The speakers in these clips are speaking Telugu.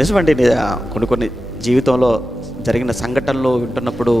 నిజమండి కొన్ని కొన్ని జీవితంలో జరిగిన సంఘటనలు వింటున్నప్పుడు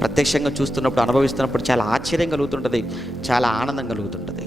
ప్రత్యక్షంగా చూస్తున్నప్పుడు అనుభవిస్తున్నప్పుడు చాలా ఆశ్చర్యం కలుగుతుంటుంది చాలా ఆనందం కలుగుతుంటుంది.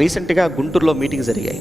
రీసెంట్గా గుంటూరులో మీటింగ్ జరిగాయి.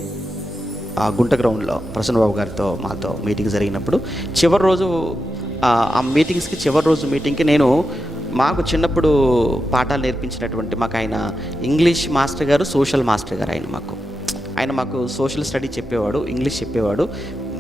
ఆ గుంట గ్రౌండ్లో ప్రసన్నబాబు గారితో మాతో మీటింగ్ జరిగినప్పుడు చివరి రోజు ఆ మీటింగ్స్కి చివరి రోజు మీటింగ్కి నేను మాకు చిన్నప్పుడు పాఠాలు నేర్పించినటువంటి మాకు ఆయన ఇంగ్లీష్ మాస్టర్ గారు సోషల్ మాస్టర్ గారు ఆయన మాకు. ఆయన మాకు సోషల్ స్టడీ చెప్పేవాడు ఇంగ్లీష్ చెప్పేవాడు.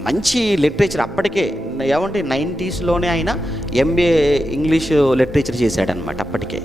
మంచి లిటరేచర్ అప్పటికే ఏమంటే నైంటీస్లోనే ఆయన ఎంబీఏ ఇంగ్లీష్ లిటరేచర్ చేశాడనమాట అప్పటికే.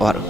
వారు.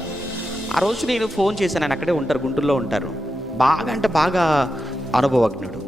ఆ రోజు నేను ఫోన్ చేశాను ఆయన అక్కడే ఉంటారు గుంటూరులో ఉంటారు. బాగా అంటే బాగా అనుభవజ్ఞుడు.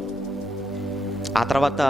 ఆ తర్వాత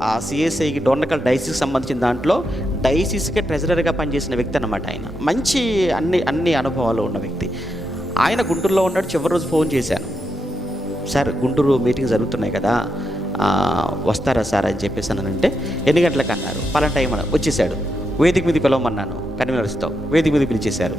ఆ సిఎస్ఐకి డోర్నకల్ డైసిస్కి సంబంధించిన దాంట్లో డైసిస్కే ట్రెజరర్గా పనిచేసిన వ్యక్తి అనమాట ఆయన. మంచి అన్ని అన్ని అనుభవాలు ఉన్న వ్యక్తి. ఆయన గుంటూరులో ఉన్నాడు చివరి రోజు ఫోన్ చేశాను. సార్ గుంటూరు మీటింగ్ జరుగుతున్నాయి కదా వస్తారా సార్ అని చెప్పేసి అని అంటే ఎన్ని గంటలకు అన్నారు? పలానా టైం అని వచ్చేసాడు. వేదిక మీద పిలవమన్నాను. కన్వీనర్స్తో వేదిక మీద పిలిచేశారు.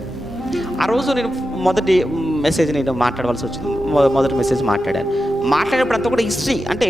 ఆ రోజు నేను మొదటి మెసేజ్ నేను మాట్లాడవలసి వచ్చింది. మొదటి మెసేజ్ మాట్లాడాను. మాట్లాడేప్పుడు అంతా కూడా హిస్టరీ అంటే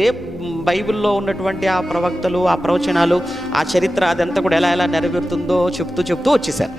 బైబిల్లో ఉన్నటువంటి ఆ ప్రవక్తలు ఆ ప్రవచనాలు ఆ చరిత్ర అదంతా కూడా ఎలా ఎలా నెరవేరుతుందో చెప్తూ చెప్తూ వచ్చేసాను.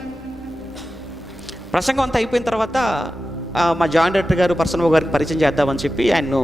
ప్రసంగం అంతా అయిపోయిన తర్వాత మా జాయింట్ డైరెక్టర్ గారు పర్సన్ గారికి పరిచయం చేద్దామని చెప్పి ఆయన్ను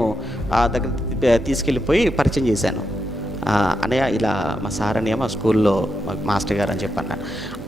దగ్గర తీసుకెళ్ళిపోయి పరిచయం చేశాను. అనయ్య ఇలా మా సార్ అన్నయ్య మా స్కూల్లో మా మాస్టర్ గారు అని చెప్పి అన్నాను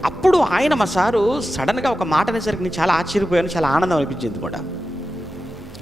అప్పుడు ఆయన మా సారు సడన్గా ఒక మాట అనేసరికి నేను చాలా ఆశ్చర్యపోయాను చాలా ఆనందం అనిపించింది కూడా.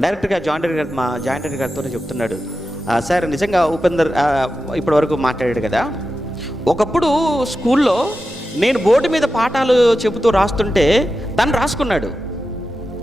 డైరెక్ట్గా జాయింట్ డైరెక్టర్ గారు మా జాయింట్ డైరెక్టర్ గారితోనే చెప్తున్నాడు. సార్ నిజంగా ఉపేందర్ ఇప్పటి వరకు మాట్లాడాడు కదా. ఒకప్పుడు స్కూల్లో నేను బోర్డు మీద పాఠాలు చెబుతూ రాస్తుంటే తను రాసుకున్నాడు.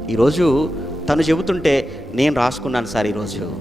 ఈరోజు తను చెబుతుంటే నేను రాసుకున్నాను సార్ ఈరోజు.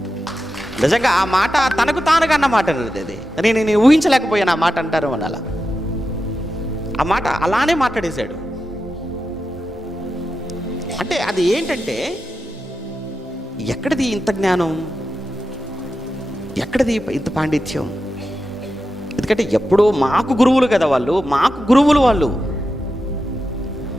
నిజంగా ఆ మాట తనకు తానుగా అన్న మాట అది. నేను నేను ఊహించలేకపోయాను ఆ మాట అంటారు అని అలా. ఆ మాట అలానే మాట్లాడేశాడు. అంటే అది ఏంటంటే ఎక్కడిది ఇంత జ్ఞానం? ఎక్కడిది ఇంత పాండిత్యం? ఎందుకంటే ఎప్పుడో మాకు గురువులు కదా వాళ్ళు మాకు గురువులు వాళ్ళు.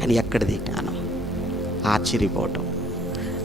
కానీ ఎక్కడిది జ్ఞానం? ఆశ్చర్యపోవటం.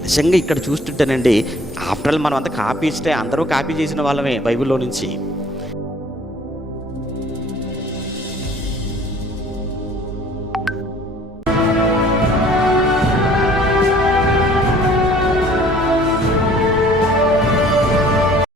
నిజంగా ఇక్కడ చూస్తుంటేనండి ఆఫ్టర్ ఆల్ మనం అంతా కాపీ ఇస్తే అందరూ కాపీ చేసిన వాళ్ళమే బైబిల్లో నుంచి.